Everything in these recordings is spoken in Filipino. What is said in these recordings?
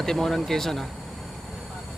Timonan Quezon ha.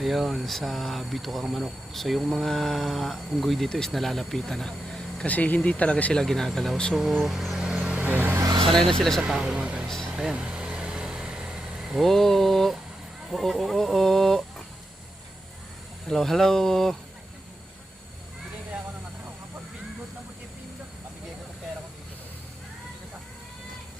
Ayun, sa Bitukang Manok. So yung mga unggoy dito is nalalapitan na. Kasi hindi talaga sila ginagalaw. So, ayan. Sanay na sila sa tao mga guys. Ayan. Oo. Oo, oo, oo, oo. Hello, hello.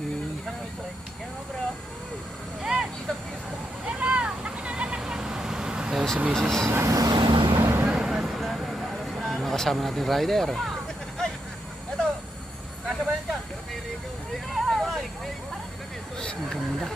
Hmm. Ayan si Mrs. Mga kasama natin rider. Ang ganda.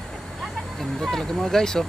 Ganda talaga mga guys, oh.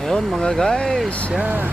Ayun, mga guys. Yan.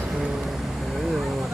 So, ayun.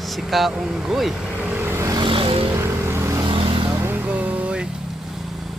Si Kaunggoy. Kaunggoy.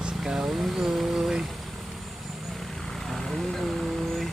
Si Kaunggoy. Kaunggoy.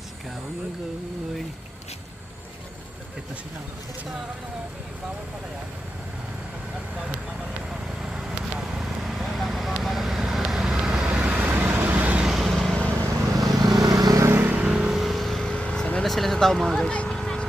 Si Kaunggoy. Ito sila. Ito sila. Sanay na sila sa tao mga guys.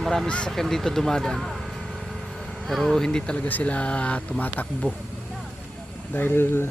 Marami sasakyan dito dumadaan. Pero hindi talaga sila tumatakbo. Dahil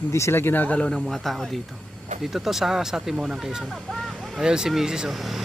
hindi sila ginagalaw ng mga tao dito. Dito to sa sa Timon ng Quezon. Ayun si Mrs. oh.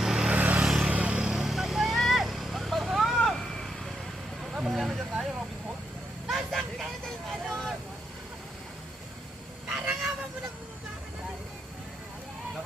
Baka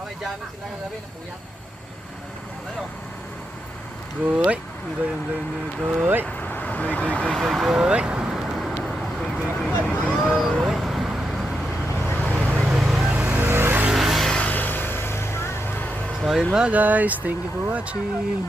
may jamming sila kagabi ng puyat. Ano? Goy, goy, goy, goy, goy, goy. Goy, goy, goy, goy, goy. Goy, goy, goy, goy, goy, goy. So ayun mga guys, thank you for watching.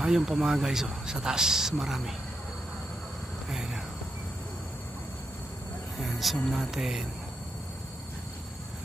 Ah, ayun pa mga guys oh, sa taas marami. Ayan. oh. Ayan, zoom natin.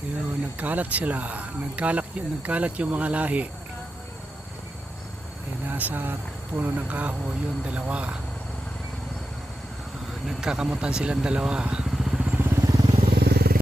Ayun, nagkalat sila. Nagkalat, nagkalat yung mga lahi. Ay, nasa puno ng kahoy yun, dalawa. Ah, nagkakamutan silang dalawa.